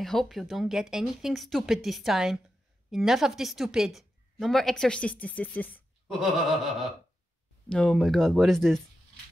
I hope you don't get anything stupid this time. Enough of the stupid. No more exorcistices. Oh my god, what is this?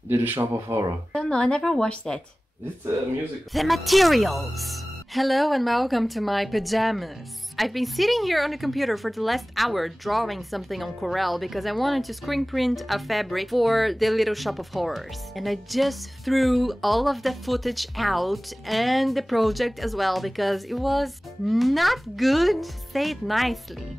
Did Little Shop of Horror. Oh no, I never watched that. It's a musical. The materials. Hello and welcome to my pajamas. I've been sitting here on the computer for the last hour drawing something on Corel because I wanted to screen print a fabric for the Little Shop of Horrors. And I just threw all of the footage out and the project as well because it was not good, say it nicely.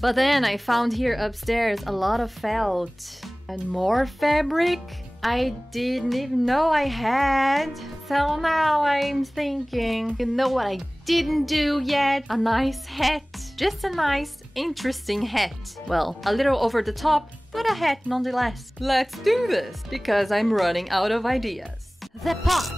But then I found here upstairs a lot of felt and more fabric I didn't even know I had. So now I'm thinking, you know what I didn't do yet? A nice hat. Just a nice, interesting hat. Well, a little over the top, but a hat nonetheless. Let's do this, because I'm running out of ideas. The pot.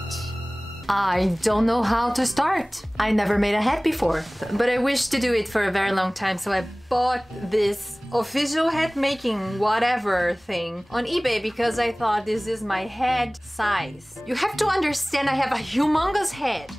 I don't know how to start. I never made a hat before, but I wish to do it for a very long time, so I bought this official hat making whatever thing on eBay because I thought this is my head size. You have to understand I have a humongous head.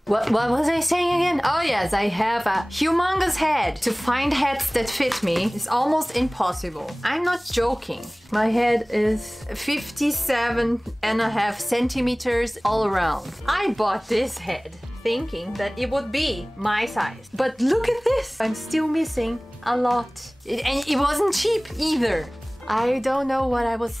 What, what was I saying again? Oh yes, I have a humongous head. To find hats that fit me is almost impossible. I'm not joking. My head is 57 and a half centimeters all around. I bought this head thinking that it would be my size. But look at this! I'm still missing a lot. It, and it wasn't cheap either. I don't know what I was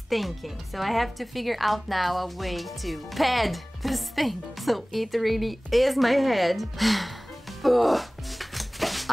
thinking, so I have to figure out now a way to pad this thing. So it really is my head.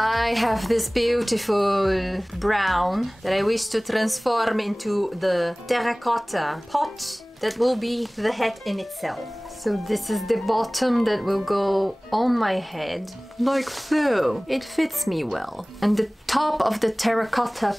I have this beautiful brown that I wish to transform into the terracotta pot that will be the hat in itself. So this is the bottom that will go on my head, like so. It fits me well. And the top of the terracotta.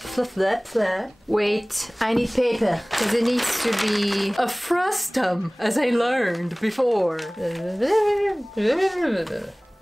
Wait, I need paper, because it needs to be a frustum, as I learned before.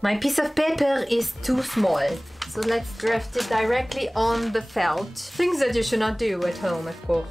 My piece of paper is too small. So let's draft it directly on the felt. Things that you should not do at home, of course.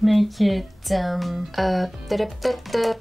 Make it um, uh, da -da -da -da,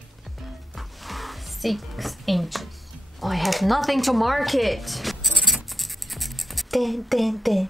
six inches. Oh, I have nothing to mark it. Dun, dun, dun,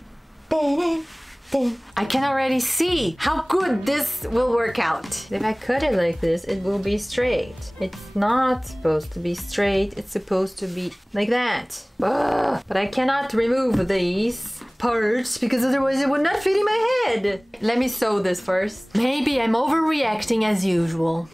dun, dun, dun. I can already see how good this will work out. If I cut it like this, it will be straight. It's not supposed to be straight. It's supposed to be like that. Ugh. But I cannot remove these parts because otherwise it would not fit in my head. Let me sew this first. Maybe I'm overreacting as usual.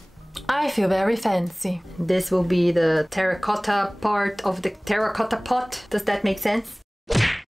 I feel very fancy. This will be the terracotta part of the terracotta pot. Does that make sense?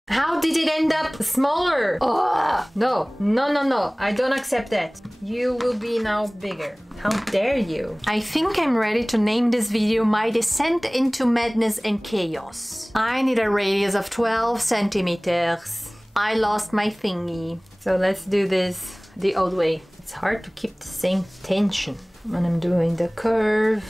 How did it end up smaller? Oh, no, no, no, no. I don't accept that. You will be now bigger. How dare you? I think I'm ready to name this video My Descent into Madness and Chaos. I need a radius of 12 centimeters. I lost my thingy. So let's do this the old way. It's hard to keep the same tension when I'm doing the curve.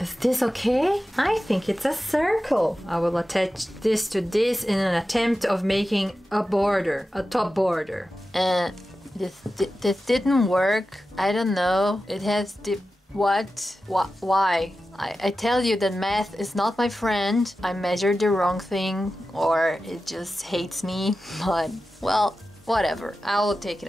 Is this okay? I think it's a circle. I will attach this to this in an attempt of making a border, a top border. Uh, this, this didn't work. I don't know. It has the... What? Wh why? I, I tell you that math is not my friend. I measured the wrong thing or it just hates me. But, well, whatever. I will take it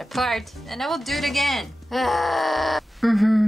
apart and I will do it again. Ah. Mm-hmm. Mm-hmm.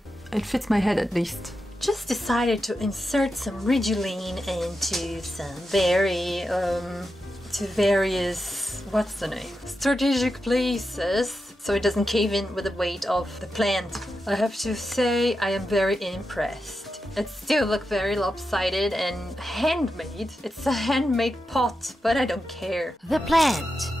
It fits my head at least. Just decided to insert some Rigilene into some very, um, to various, what's the name? Strategic places so it doesn't cave in with the weight of the plant. I have to say I am very impressed. It still looks very lopsided and handmade. It's a handmade pot, but I don't care. The plant.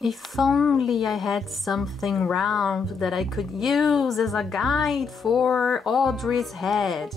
If only I had something round that I could use as a guide for Audrey's head.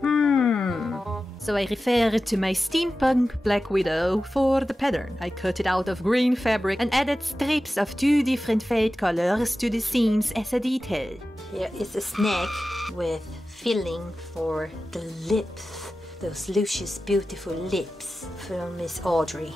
Hmm. So I refer to my steampunk Black Widow for the pattern. I cut it out of green fabric and added strips of two different fade colors to the seams as a detail. Here is a snack with filling for the lips. Those luscious, beautiful lips from Miss Audrey.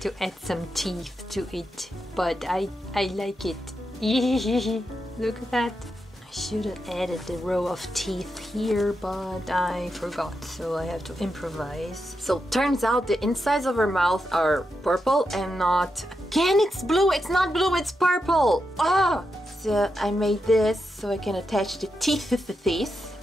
to add some teeth to it, but I I like it. Look at that. I should have added the row of teeth here, but I forgot, so I have to improvise. So turns out the insides of her mouth are purple and not. Again, it's blue. It's not blue. It's purple. Ah. So I made this so I can attach the teeth with the teeth.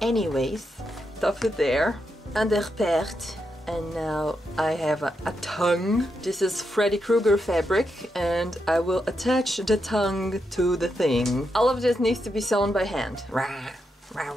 Anyways, stuff it there. Underpaired. And now I have a, a tongue. This is Freddy Krueger fabric and I will attach the tongue to the thing. All of this needs to be sewn by hand. Rah. I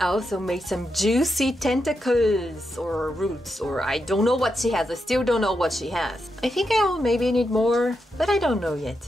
also made some juicy tentacles or roots or I don't know what she has. I still don't know what she has. I think I will maybe need more, but I don't know yet.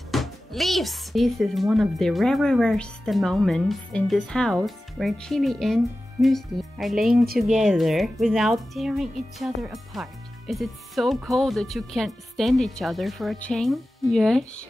Leaves! This is one of the rarest moments in this house where Chili and Muesli are laying together without tearing each other apart. Is it so cold that you can't stand each other for a change? Yes.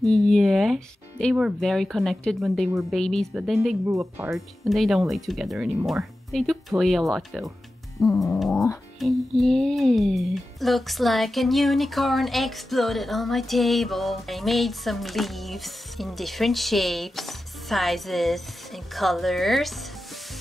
Yes. They were very connected when they were babies, but then they grew apart and they don't lay together anymore. They do play a lot though. Aww. Hello. Looks like an unicorn exploded on my table. I made some leaves in different shapes, sizes, and colors.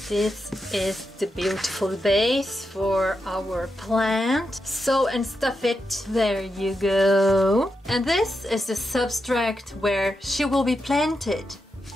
This is the beautiful base for our plant. Sew and stuff it. There you go. And this is the substract where she will be planted.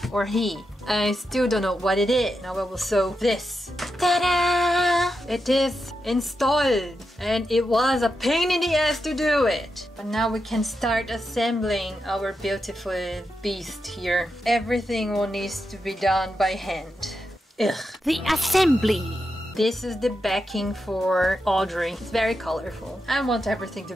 Or he. I still don't know what it is. Now I will sew this. Ta-da! It is installed. And it was a pain in the ass to do it. But now we can start assembling our beautiful beast here. Everything will needs to be done by hand. Ugh. The assembly. This is the backing for Audrey. It's very colorful. I want everything to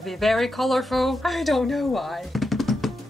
be very colorful. I don't know why.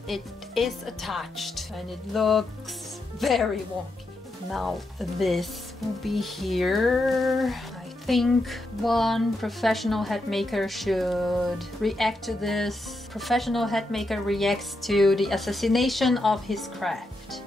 It is attached and it looks very wonky. Now this will be here. I think one professional hat maker should react to this. Professional hat maker reacts to the assassination of his craft.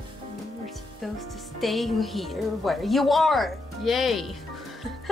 Supposed to stay here where you are. Yay.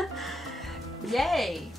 Yay.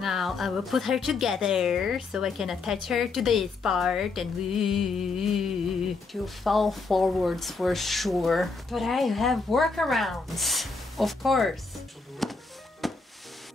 Now I will put her together so I can attach her to this part and woo. She'll fall forwards for sure. But I have workarounds. Of course.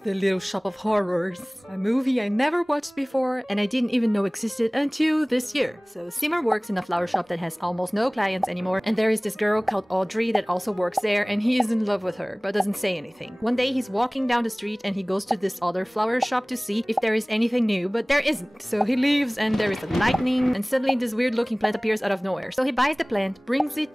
The Little Shop of Horrors, a movie I never watched before and I didn't even know existed until this year. So Seymour works in a flower shop that has almost no clients anymore and there is this girl called Audrey that also works there and he is in love with her but doesn't say anything. One day he's walking down the street and he goes to this other flower shop to see if there is anything new but there isn't. So he leaves and there is a lightning and suddenly this weird looking plant appears out of nowhere. So he buys the plant, brings it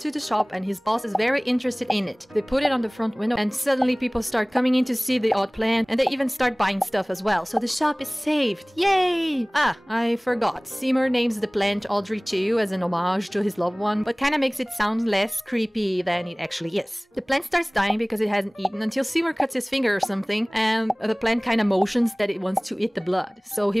to the shop and his boss is very interested in it. They put it on the front window and suddenly people start coming in to see the odd plant and they even start buying stuff as well. So the shop is saved. Yay! Ah, I forgot. Seymour names the plant Audrey II as an homage to his loved one, but kind of makes it sound less creepy than it actually is. The plant starts dying because it hasn't eaten until Seymour cuts his finger or something, and the plant kind of motions that it wants to eat the blood. So he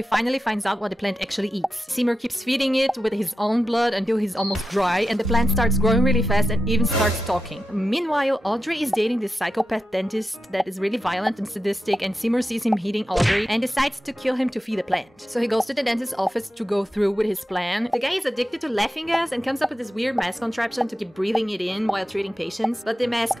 finally finds out what the plant actually eats. Seymour keeps feeding it with his own blood until he's almost dry, and the plant starts growing really fast and even starts talking. Meanwhile, Audrey is dating this psychopath dentist that is really violent and sadistic, and Seymour sees him hitting Audrey and decides to kill him to feed the plant. So he goes to the dentist's office to go through with his plan. The guy is addicted to laughing gas and comes up with this weird mask contraption to keep breathing it in while treating patients, but the mask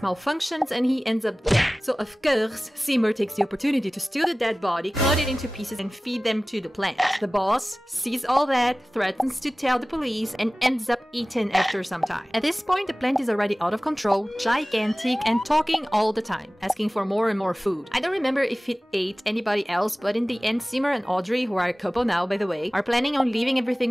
malfunctions and he ends up dead. So of course, Seymour takes the opportunity to steal the dead body, cut it into pieces and feed them to the plant. The boss sees all that, threatens to tell the police and ends up eaten after some time. At this point, the plant is already out of control, gigantic and talking all the time, asking for more and more food. I don't remember if it ate anybody else, but in the end, Seymour and Audrey, who are a couple now by the way, are planning on leaving everything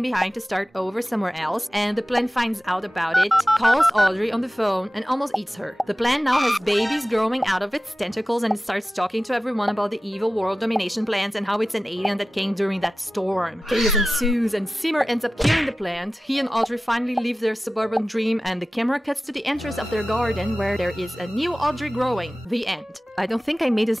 behind to start over somewhere else, and the plant finds out about it, calls Audrey on the phone, and almost eats her. The plant now has babies growing out of its tentacles and starts talking to everyone about the evil world domination plans and how it's an alien that came during that storm. Chaos ensues and Seymour ends up killing the plant. He and Audrey finally leave their suburban dream and the camera cuts to the entrance of their garden where there is a new Audrey growing. The end. I don't think I made this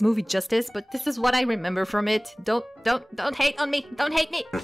movie but this is what I remember from it. Don't, don't, don't hate on me. Don't hate me.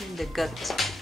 In the gut.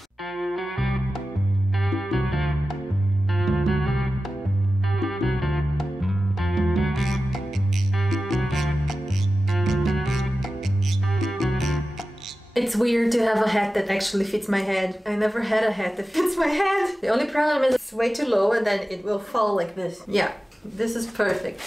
Have a hat that actually fits my head. I never had a hat that fits my head. The only problem is it's way too low and then it will fall like this. Yeah, this is perfect.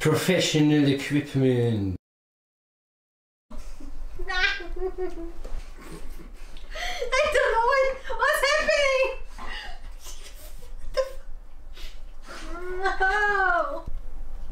Professional equipment. I don't know what what's happening. No,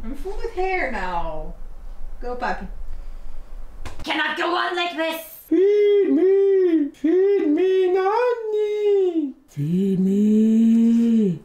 I'm full with hair now. Go, puppy. Cannot go on like this. Feed me! Feed me, Nanny! Feed me!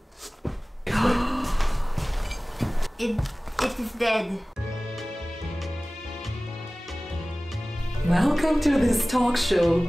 It it is dead. Welcome to this talk show.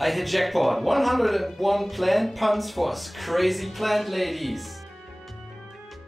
I hit jackpot. 101 plant puns for us crazy plant ladies.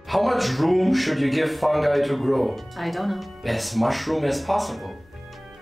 How much room should you give fungi to grow? I don't know. As mushroom as possible.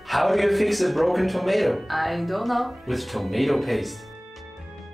How do you fix a broken tomato? I don't know. With tomato paste.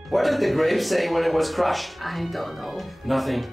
What did the grape say when it was crushed? I don't know. Nothing.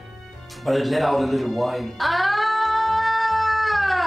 But it let out a little wine. Ah!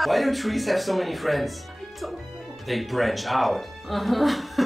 Why do trees have so many friends? I don't know. They branch out. Uh-huh.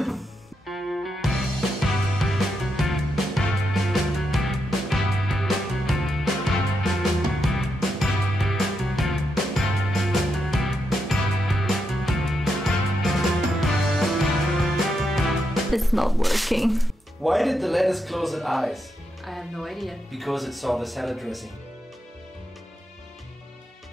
not working. Why did the lettuce close its eyes? I have no idea. Because it saw the salad dressing.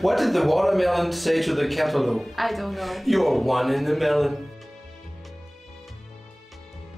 What did the watermelon say to the cantaloupe? I don't know. You're one in the melon.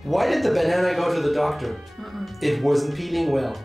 Why did the banana go to the doctor? It wasn't peeling well.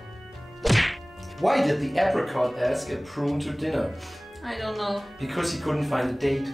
Why did the apricot ask a prune to dinner? I don't know. Because he couldn't find a date.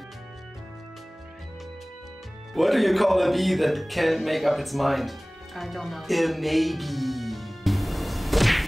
What do you call a bee that can't make up its mind? I don't know. A maybe.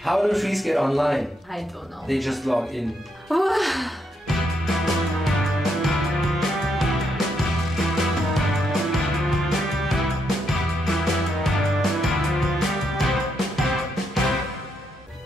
How do trees get online? I don't know. They just log in.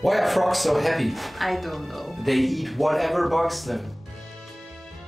Why are frogs so happy? I don't know. They eat whatever bugs them.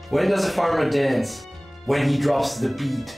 When does a farmer dance? When he drops the beat.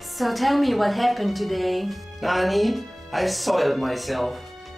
So tell me what happened today. Nani, I've soiled myself.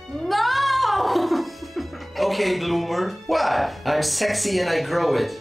No! Okay, bloomer. Why? I'm sexy and I grow it.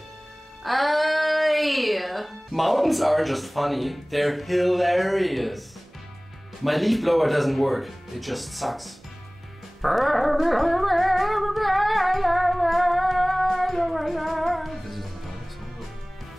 I. Mountains aren't just funny, they're hilarious. My leaf blower doesn't work, it just sucks.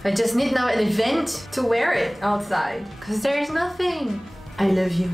I just need now an event to wear it outside. Cause there is nothing. I love you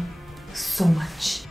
so much.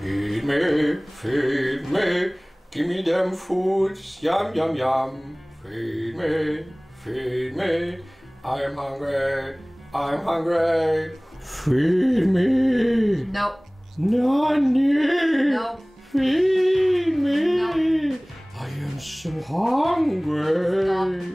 Feed me, feed me, give me them foods, yum yum yum. Feed me, feed me, I'm hungry, I'm hungry. Feed me, Nope. Nani. Nope. Feed me, I am so hungry,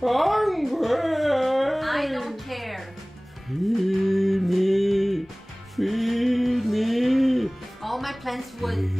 hungry. I don't care. Feed me, feed me. All my plants would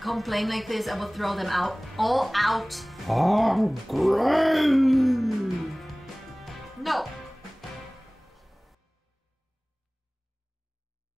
complain like this, I will throw them out. All out. I'm hungry.